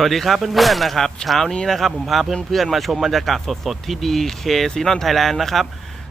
สวัสดีครับเพื่อนๆนะครับเช้านี้นะครับผมพาเพื่อนๆมาชมบรรยากาศสดๆ ที่ดีเคซีนอนไทยแลนด์นะครับ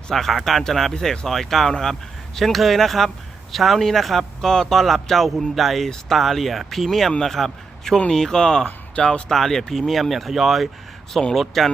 สาขาการจนาพิเศษซอย 9 นะครับ เช่นเคยนะครับ เช้านี้นะครับก็ต้อนรับเจ้าฮุนไดสตาร์เลียพรีเมียมนะครับช่วงนี้ก็เจ้าสตาร์เลียพรีเมียมเนี่ยทยอยส่งรถกัน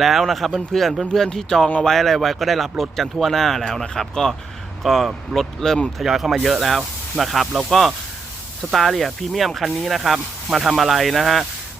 แล้วนะครับเพื่อนๆเพื่อนๆที่จองเอาไว้อะไรไว้ก็ได้รับรถกันทั่วหน้าแล้วนะครับ ก็ก็รถเริ่มทยอยเข้ามาเยอะแล้วนะครับแล้วก็ สตาร์เลียพรีเมียมคันนี้นะครับ มาทำอะไรนะฮะ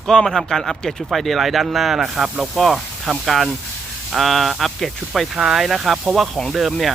ก็มาทำการอัปเกรดชุดไฟเดย์ไลท์ด้านหน้านะครับ แล้วก็ทำการอัปเกรดชุดไฟท้ายนะครับ เพราะว่าของเดิมเนี่ย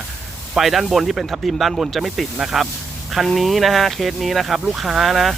ไฟด้านบนที่เป็นทับทิมด้านบนจะไม่ติดนะครับ คันนี้นะฮะเคสนี้นะครับลูกค้านะ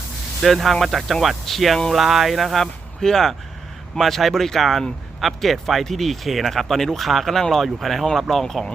เดินทางมาจากจังหวัดเชียงรายนะครับ เพื่อมาใช้บริการอัปเกรดไฟที่ดีเคนะครับ ตอนนี้ลูกค้าก็นั่งรออยู่ภายในห้องรับรองของ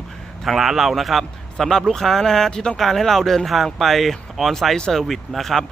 ทางร้านเรานะครับสำหรับลูกค้านะฮะที่ต้องการให้เราเดินทางไปออนไซต์เซอร์วิสนะครับ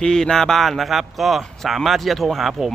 ที่หน้าบ้านนะครับก็สามารถที่จะโทรหาผม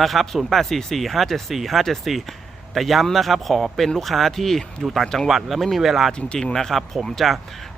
นะครับ0844574574แต่ย้ำนะครับขอเป็นลูกค้าที่อยู่ต่างจังหวัด และไม่มีเวลาจริง ๆนะครับ ผมจะ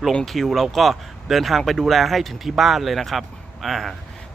ลงคิวแล้วก็เดินทางไปดูแลให้ถึงที่บ้านเลยนะครับอ่า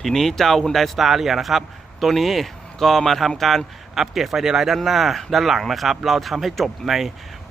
ทีนี้เจ้า Hyundai Staria นะครับ ตัวนี้ ก็มาทำการอัปเกรดไฟเดย์ไลท์ด้านหน้าด้านหลังนะครับ เราทำให้จบใน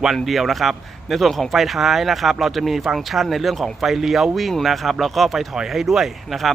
วันเดียวนะครับ ในส่วนของไฟท้ายนะครับ เราจะมีฟังก์ชันในเรื่องของไฟเลี้ยววิ่งนะครับ แล้วก็ไฟถอยให้ด้วยนะครับ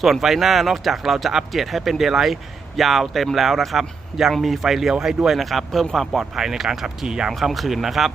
ส่วนไฟหน้านอกจากเราจะอัปเกรดให้เป็นเดย์ไลท์ยาวเต็มแล้วนะครับ ยังมีไฟเลี้ยวให้ด้วยนะครับ เพิ่มความปลอดภัยในการขับขี่ยามค่ำคืนนะครับ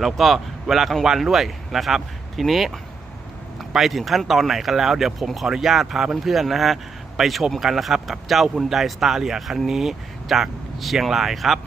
แล้วก็เวลากลางวันด้วยนะครับ ทีนี้ไปถึงขั้นตอนไหนกันแล้ว เดี๋ยวผมขออนุญาตพาเพื่อนๆนะฮะ ไปชมกันนะครับ กับเจ้า Hyundai Staria คันนี้จากเชียงรายครับ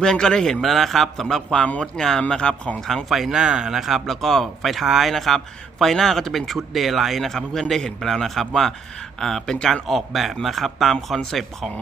เพื่อนๆก็ได้เห็นไปแล้วนะครับสำหรับความงดงามนะครับของทั้งไฟหน้านะครับ แล้วก็ไฟท้ายนะครับ ไฟหน้าก็จะเป็นชุดเดย์ไลท์นะครับ เพื่อนๆได้เห็นไปแล้วนะครับว่าอ่าเป็นการออกแบบนะครับตามคอนเซปต์ของ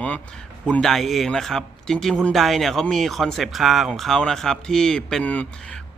ฮุนไดเองนะครับ จริงๆฮุนไดเนี่ยเขามีคอนเซปต์คาร์ของเขานะครับที่เป็น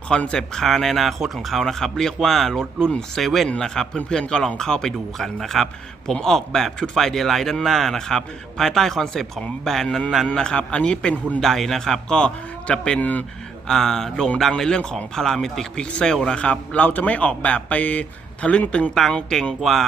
คอนเซปต์คาร์ในอนาคตของเขานะครับ เรียกว่ารถรุ่นเซเว่นนะครับ เพื่อนๆก็ลองเข้าไปดูกันนะครับ ผมออกแบบชุดไฟเดย์ไลท์ด้านหน้านะครับ ภายใต้คอนเซปต์ของแบรนด์นั้นๆนะครับ อันนี้เป็นฮุนไดนะครับ ก็จะเป็นโด่งดังในเรื่องของพารามิติกพิกเซลนะครับ เราจะไม่ออกแบบไปทะลึ่งตึงตังเก่งกว่า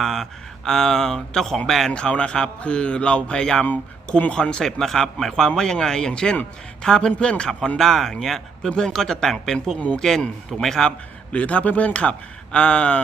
เจ้าของแบรนด์เขานะครับ คือเราพยายามคุมคอนเซปต์นะครับ หมายความว่ายังไง อย่างเช่น ถ้าเพื่อนๆขับ Honda อย่างเงี้ย เพื่อนๆก็จะแต่งเป็นพวกมูเก้นถูกไหมครับ หรือถ้าเพื่อนๆขับ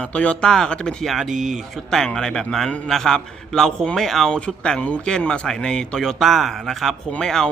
โตโยต้าก็จะเป็น TRD ชุดแต่งอะไรแบบนั้นนะครับ เราคงไม่เอาชุดแต่งมูเก้นมาใส่ในโตโยต้านะครับ คงไม่เอา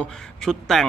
ชุดแต่ง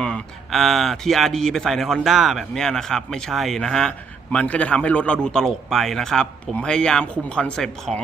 TRD ไปใส่ใน Honda แบบเนี้ยนะครับ ไม่ใช่นะฮะ มันก็จะทำให้รถเราดูตลกไปนะครับ ผมพยายามคุมคอนเซปต์ของ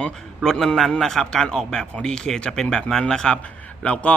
รถนั้นๆนะครับ การออกแบบของ DK จะเป็นแบบนั้นนะครับ แล้วก็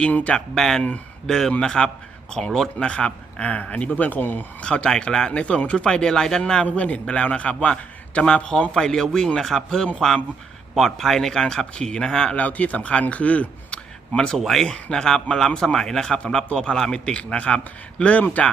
อิงจากแบรนด์เดิมนะครับของรถนะครับ อ่า อันนี้เพื่อนๆคงเข้าใจกันแล้ว ในส่วนของชุดไฟเดย์ไลท์ด้านหน้าเพื่อนๆเห็นไปแล้วนะครับ ว่าจะมาพร้อมไฟเลี้ยววิ่งนะครับ เพิ่มความปลอดภัยในการขับขี่นะฮะ แล้วที่สำคัญคือมันสวยนะครับ มันล้ำสมัยนะครับสำหรับตัวพาราเมติกนะครับ เริ่มจะ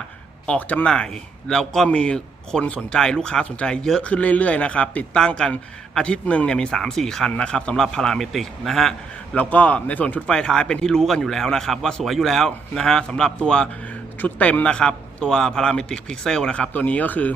ออกจำหน่าย แล้วก็มีคนสนใจลูกค้าสนใจเยอะขึ้นเรื่อยๆนะครับติดตั้งกันอาทิตย์หนึ่งเนี่ยมี 3-4 คันนะครับสำหรับพาราเมติกนะฮะแล้วก็ในส่วนชุดไฟท้ายเป็นที่รู้กันอยู่แล้วนะครับ ว่าสวยอยู่แล้วนะฮะสำหรับตัวชุดเต็มนะครับ ตัวพาราเมติกพิกเซลนะครับตัวนี้ก็คือ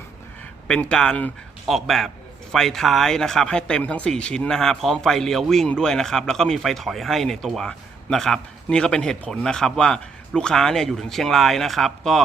เป็นการออกแบบไฟท้ายนะครับ ให้เต็มทั้ง 4 ชิ้นนะฮะพร้อมไฟเลี้ยววิ่งด้วยนะครับ แล้วก็มีไฟถอยให้ในตัวนะครับ นี่ก็เป็นเหตุผลนะครับว่าลูกค้าเนี่ยอยู่ถึงเชียงรายนะครับ ก็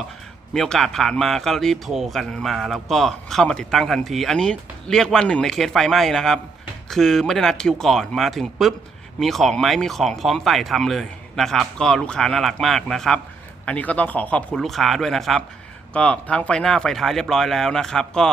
มีโอกาสผ่านมาก็รีบโทรกันมา แล้วก็เข้ามาติดตั้งทันที อันนี้เรียกว่าหนึ่งในเคสไฟไหม้นะครับ คือไม่ได้นัดคิวก่อนมาถึงปุ๊บ มีของไหมมีของพร้อมใส่ทำเลยนะครับ ก็ลูกค้าน่ารักมากนะครับ อันนี้ก็ต้องขอขอบคุณลูกค้าด้วยนะครับ ก็ทั้งไฟหน้าไฟท้ายเรียบร้อยแล้วนะครับ ก็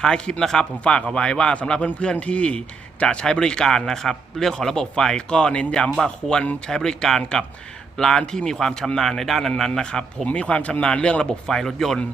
ท้ายคลิปนะครับ ผมฝากเอาไว้ว่าสำหรับเพื่อนๆที่จะใช้บริการนะครับ เรื่องของระบบไฟก็เน้นย้ำว่าควรใช้บริการกับ ร้านที่มีความชำนาญในด้านนั้นๆนะครับ ผมมีความชำนาญเรื่องระบบไฟรถยนต์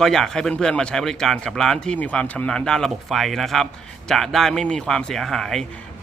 ก็อยากให้เพื่อนๆมาใช้บริการกับร้านที่มีความชำนาญด้านระบบไฟนะครับ จะได้ไม่มีความเสียหาย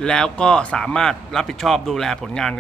แล้วก็สามารถรับผิดชอบดูแลผลงาน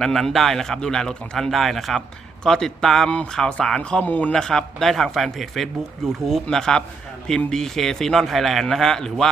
นั้นๆ ได้นะครับ ดูแลรถของท่านได้นะครับ ก็ติดตามข่าวสารข้อมูลนะครับ ได้ทางแฟนเพจ Facebook YouTube นะครับ พิมพ์ DK c n o n Thailand นะฮะหรือว่า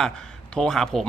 โทรหาผม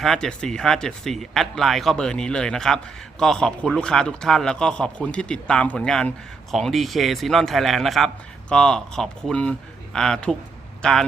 0844574574 แอดไลน์ก็เบอร์นี้เลยนะครับ ก็ขอบคุณลูกค้าทุกท่าน แล้วก็ขอบคุณที่ติดตามผลงานของ DK s i n o n Thailand นะครับ ก็ขอบคุณทุกการ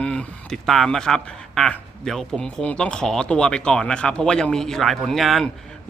ติดตามนะครับ อะ เดี๋ยวผมคงต้องขอตัวไปก่อนนะครับ เพราะว่ายังมีอีกหลายผลงาน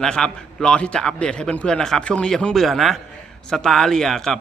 นะครับ รอที่จะอัปเดตให้เพื่อนๆนะครับ ช่วงนี้อย่าเพิ่งเบื่อนะ สตาร์เลียกับ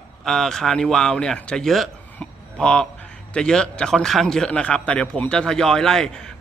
คาร์นิวาลเนี่ยจะเยอะพอจะเยอะจะค่อนข้างเยอะนะครับ แต่เดี๋ยวผมจะทยอยไล่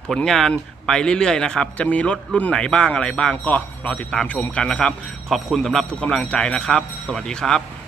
ผลงานไปเรื่อยๆนะครับ จะมีรถรุ่นไหนบ้างอะไรบ้างก็รอติดตามชมกันนะครับ ขอบคุณสำหรับทุกกำลังใจนะครับ สวัสดีครับ